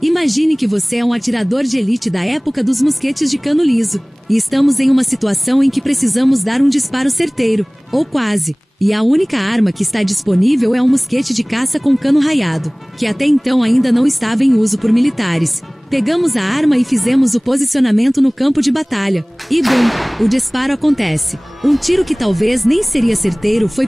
Imagine que você é um atirador de elite da época dos mosquetes de cano liso, e estamos em uma situação em que precisamos dar um disparo certeiro, ou quase, e a única arma que está disponível é um mosquete de caça com cano raiado, que até então ainda não estava em uso por militares. Pegamos a arma e fizemos o posicionamento no campo de batalha. E bum, o disparo acontece. Um tiro que talvez nem seria certeiro foi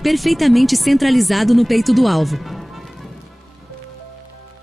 perfeitamente centralizado no peito do alvo.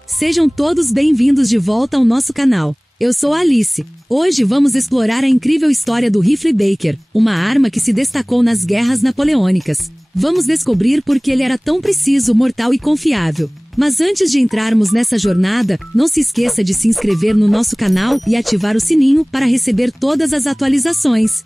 Sejam todos bem-vindos de volta ao nosso canal. Eu sou Alice. Hoje vamos explorar a incrível história do rifle Baker, uma arma que se destacou nas guerras napoleônicas. Vamos descobrir por que ele era tão preciso, mortal e confiável. Mas antes de entrarmos nessa jornada, não se esqueça de se inscrever no nosso canal e ativar o sininho para receber todas as atualizações.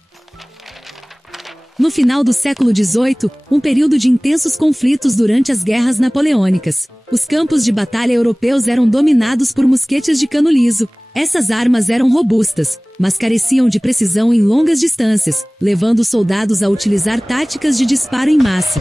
No final do século XVIII, um período de intensos conflitos durante as guerras napoleônicas. Os campos de batalha europeus eram dominados por mosquetes de cano liso. Essas armas eram robustas, mas careciam de precisão em longas distâncias, levando os soldados a utilizar táticas de disparo em massa.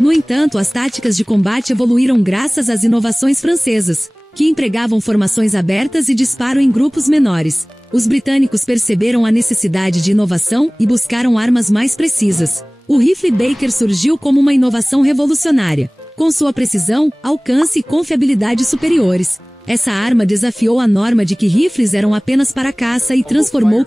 No entanto, as táticas de combate evoluíram graças às inovações francesas, que empregavam formações abertas e disparo em grupos menores. Os britânicos perceberam a necessidade de inovação e buscaram armas mais precisas. O rifle Baker surgiu como uma inovação revolucionária, com sua precisão, alcance e confiabilidade superiores. Essa arma desafiou a norma de que rifles eram apenas para caça e transformou o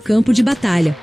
campo de batalha.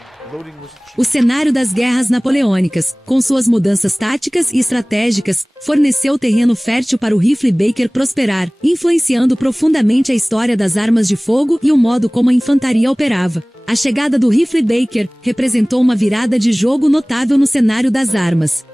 O cenário das guerras napoleônicas, com suas mudanças táticas e estratégicas, forneceu terreno fértil para o rifle Baker prosperar, influenciando profundamente a história das armas de fogo e o modo como a infantaria operava. A chegada do rifle Baker representou uma virada de jogo notável no cenário das armas.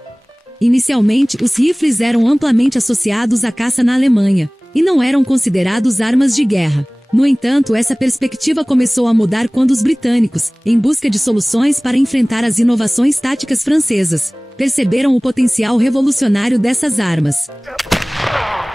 Inicialmente, os rifles eram amplamente associados à caça na Alemanha, e não eram considerados armas de guerra. No entanto, essa perspectiva começou a mudar quando os britânicos, em busca de soluções para enfrentar as inovações táticas francesas, perceberam o potencial revolucionário dessas armas.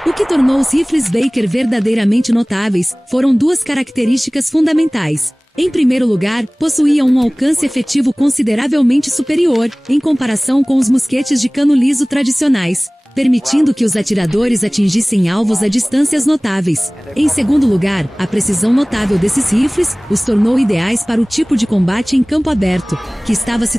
O que tornou os rifles Baker verdadeiramente notáveis foram duas características fundamentais. Em primeiro lugar, possuíam um alcance efetivo consideravelmente superior, em comparação com os mosquetes de cano liso tradicionais, permitindo que os atiradores atingissem alvos a distâncias notáveis. Em segundo lugar, a precisão notável desses rifles os tornou ideais para o tipo de combate em campo aberto, que estava se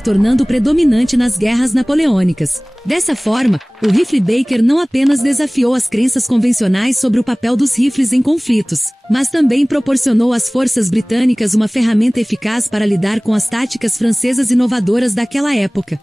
tornando predominante nas guerras napoleônicas. Dessa forma, o rifle Baker não apenas desafiou as crenças convencionais sobre o papel dos rifles em conflitos, mas também proporcionou às forças britânicas uma ferramenta eficaz para lidar com as táticas francesas inovadoras daquela época.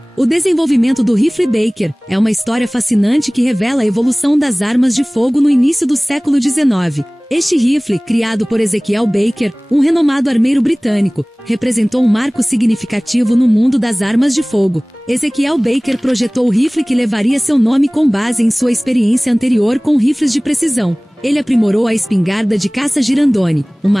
O desenvolvimento do rifle Baker é uma história fascinante que revela a evolução das armas de fogo no início do século XIX. Este rifle, criado por Ezekiel Baker, um renomado armeiro britânico, representou um marco significativo no mundo das armas de fogo. Ezekiel Baker projetou o rifle que levaria seu nome com base em sua experiência anterior com rifles de precisão. Ele aprimorou a espingarda de caça Girandone, uma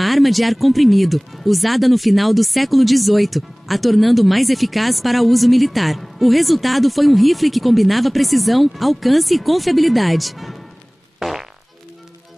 arma de ar comprimido, usada no final do século XVIII, a tornando mais eficaz para uso militar. O resultado foi um rifle que combinava precisão, alcance e confiabilidade.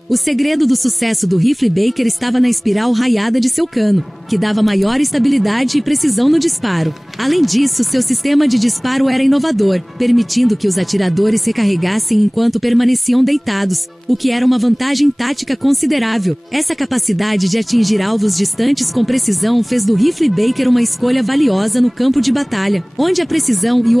O segredo do sucesso do rifle Baker estava na espiral raiada de seu cano, que dava maior estabilidade e precisão no disparo. Além disso, seu sistema de disparo era inovador, permitindo que os atiradores recarregassem enquanto permaneciam deitados, o que era uma vantagem tática considerável. Essa capacidade de atingir alvos distantes com precisão fez do rifle Baker uma escolha valiosa no campo de batalha, onde a precisão e o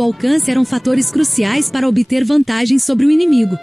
alcance eram fatores cruciais para obter vantagem sobre o inimigo.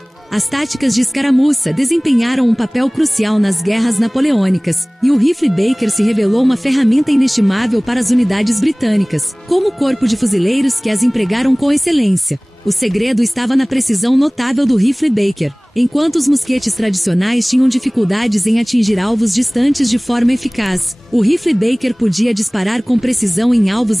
As táticas de escaramuça desempenharam um papel crucial nas guerras napoleônicas, e o rifle Baker se revelou uma ferramenta inestimável para as unidades britânicas, como o corpo de fuzileiros que as empregaram com excelência. O segredo estava na precisão notável do rifle Baker. Enquanto os mosquetes tradicionais tinham dificuldades em atingir alvos distantes de forma eficaz, o rifle Baker podia disparar com precisão em alvos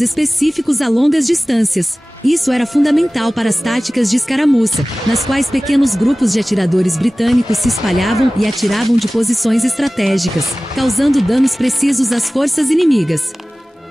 específicos a longas distâncias. Isso era fundamental para as táticas de escaramuça, nas quais pequenos grupos de atiradores britânicos se espalhavam e atiravam de posições estratégicas, causando danos precisos às forças inimigas.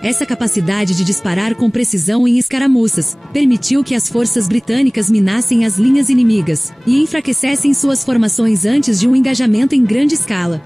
Essa capacidade de disparar com precisão em escaramuças permitiu que as forças britânicas minassem as linhas inimigas e enfraquecessem suas formações antes de um engajamento em grande escala.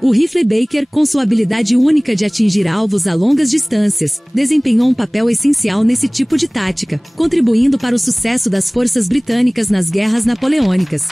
O rifle Baker, com sua habilidade única de atingir alvos a longas distâncias, desempenhou um papel essencial nesse tipo de tática, contribuindo para o sucesso das forças britânicas nas guerras napoleônicas.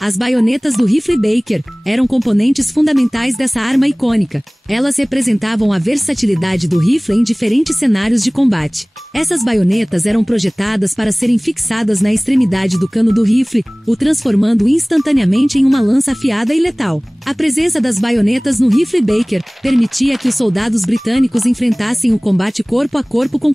As baionetas do rifle Baker eram componentes fundamentais dessa arma icônica. Elas representavam a versatilidade do rifle em diferentes cenários de combate. Essas baionetas eram projetadas para serem fixadas na extremidade do cano do rifle, o transformando instantaneamente em uma lança afiada e letal. A presença das baionetas no rifle Baker permitia que os soldados britânicos enfrentassem o combate corpo a corpo com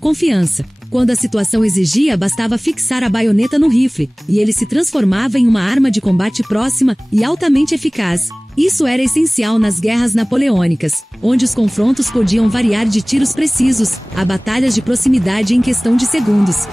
confiança. Quando a situação exigia, bastava fixar a baioneta no rifle, e ele se transformava em uma arma de combate próxima e altamente eficaz. Isso era essencial nas guerras napoleônicas, onde os confrontos podiam variar de tiros precisos a batalhas de proximidade em questão de segundos.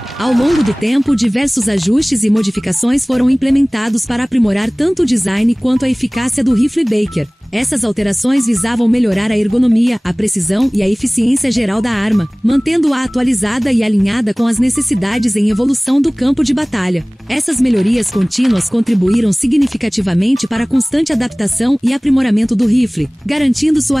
Ao longo do tempo, diversos ajustes e modificações foram implementados para aprimorar tanto o design quanto a eficácia do rifle Baker. Essas alterações visavam melhorar a ergonomia, a precisão e a eficiência geral da arma, mantendo-a atualizada e alinhada com as necessidades em evolução do campo de batalha. Essas melhorias contínuas contribuíram significativamente para a constante adaptação e aprimoramento do rifle, garantindo sua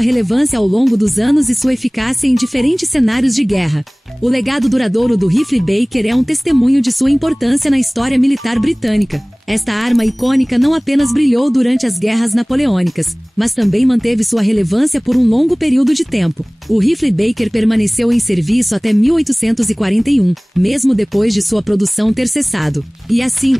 relevância ao longo dos anos e sua eficácia em diferentes cenários de guerra. O legado duradouro do rifle Baker é um testemunho de sua importância na história militar britânica. Esta arma icônica não apenas brilhou durante as guerras napoleônicas, mas também manteve sua relevância por um longo período de tempo. O rifle Baker permaneceu em serviço até 1841, mesmo depois de sua produção ter cessado. E assim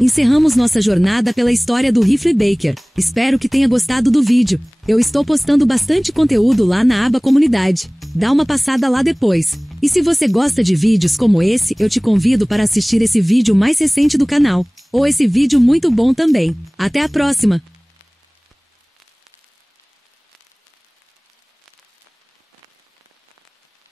encerramos nossa jornada pela história do rifle Baker. Espero que tenha gostado do vídeo. Eu estou postando bastante conteúdo lá na aba comunidade. Dá uma passada lá depois. E se você gosta de vídeos como esse, eu te convido para assistir esse vídeo mais recente do canal. Ou esse vídeo muito bom também. Até a próxima!